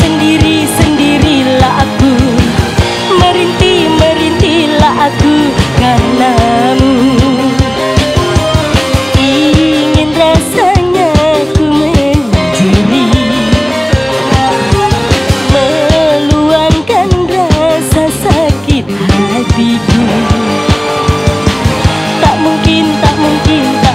Sendiri-sendirilah aku.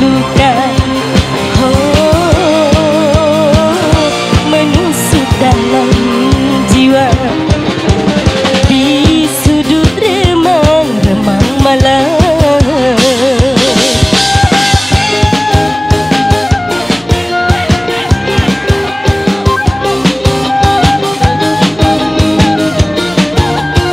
lugar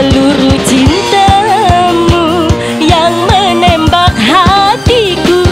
peluru cintamu yang menembak hatiku.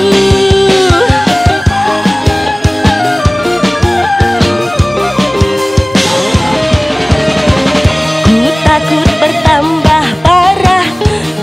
Ku takut bertambah parah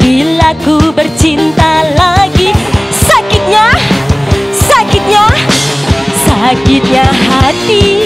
bila ku bercinta lagi. Sakitnya, sakitnya, sakitnya hati.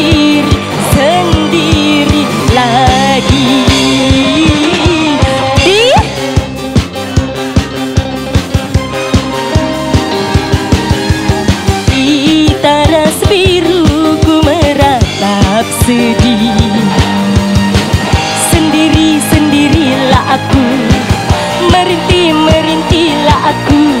merintih merintilah aku.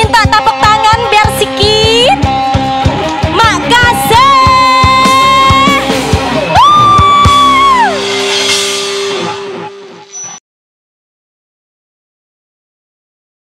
minta tepuk tangan biar